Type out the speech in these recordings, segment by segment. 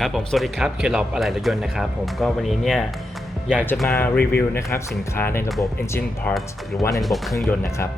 ครับผมสวัสดีครับเคลอบอะไหล่รถยนต์นะครับผมก็วันนี้เนี่ยอยากจะมารีวิวนะครับสินค้าในระบบ Engine Parts หรือว่าในระบบเครื่องยนต์นะครับ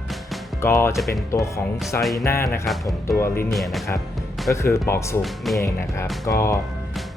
ก็จะเป็นตัวของ s a r i n a นะครับผมตัว Linear นะครับ ก็คือปอกสูบนี่เองนะครับ ก็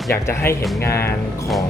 อยากจะให้เห็นงานของ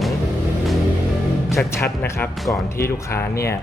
ชัดๆนะครับ ก่อนที่ลูกค้าเนี่ย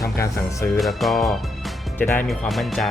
ทำการสั่งซื้อแล้วก็จะได้มีความมั่นใจ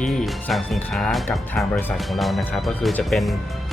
ที่สั่งสินค้ากับทางบริษัทของเรานะครับ ก็คือจะเป็น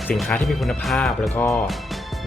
สินค้าที่มีคุณภาพ แล้วก็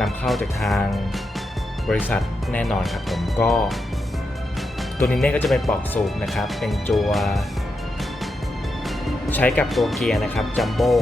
นำเข้าจากทางบริษัทแน่นอนครับผมก็ ตัวนี้เนี่ยก็จะเป็นปลอกสูบนะครับ เป็นตัวใช้กับตัวเกียร์นะครับ Jumbo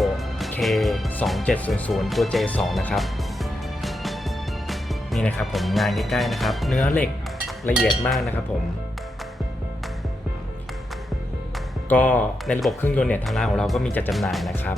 K 2 7 0 0 ตัว J2 นะครับ นี่นะครับผมงานใกล้ๆนะครับ เนื้อเหล็กละเอียดมากนะครับผม ก็ในระบบเครื่องยนต์เนี่ยทางร้านของเราก็มีจัดจำหน่ายนะครับ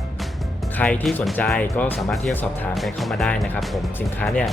ใครที่สนใจก็สามารถที่จะสอบถามกันเข้ามาได้นะครับ ผมสินค้าเนี่ย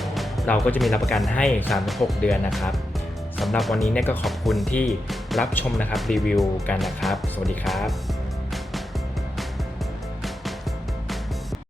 เราก็จะมีรับประกันให้ 3-6 เดือนนะครับสำหรับวันนี้เนี่ยก็ขอบคุณที่รับชมนะครับรีวิวกันนะครับ สวัสดีครับ